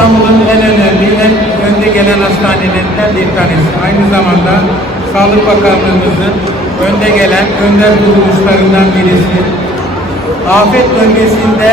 İstanbul'un en önemli, en önde gelen hastanelerinden bir tanesi. Aynı zamanda Sağlık Bakanlığımızın önde gelen önder kuruluşlarından birisi. Afet bölgesinde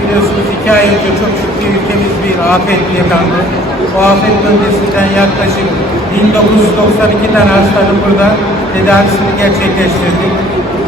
biliyorsunuz iki ay önce çok ciddi ülkemiz bir afet yaşandı. Bu afet bölgesinden yaklaşık 1992 tane hastanın burada tedavisini gerçekleştirdik.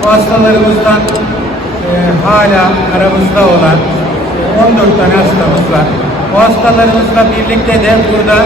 Bu hastalarımızdan e, hala aramızda olan 14 tane hastamız var. Bu hastalarımızla birlikte de burada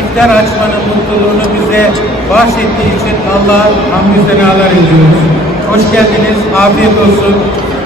iftar açmanın mutluluğunu bize bahşettiği için Allah'a hamdü senalar ediyoruz. Hoş geldiniz, afiyet olsun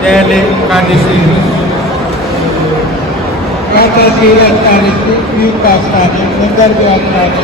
değerli kardeşlerimiz. Kartal Şehir Hastanesi büyük bir hastane, önder bir hastane,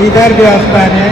lider bir hastane.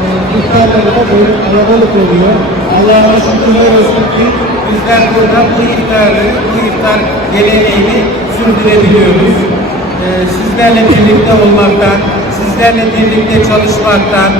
Ee, İftarları da böyle kalabalık oluyor. Allah'a şükürler olsun ki bizler burada bu iftarı, bu iftar geleneğini sürdürebiliyoruz. Ee, Sizlerle birlikte olmaktan, sizlerle birlikte çalışmaktan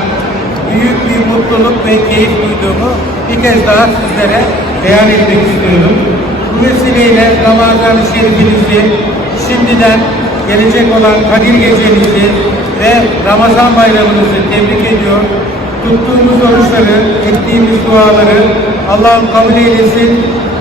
büyük bir mutluluk ve keyif duyduğumu bir kez daha sizlere beyan etmek istiyorum. Bu vesileyle Ramazan-ı Şerifinizi şimdiden gelecek olan Kadir Gecenizi ve Ramazan bayramınızı tebrik ediyor. Tuttuğumuz oruçları, ettiğimiz duaları Allah'ım kabul eylesin.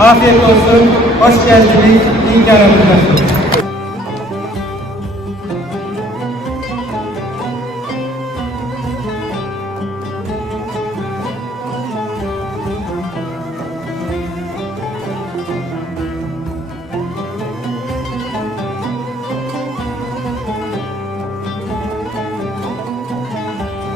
Afiyet olsun. Hoş geldiniz. İyi ki aramızdasınız.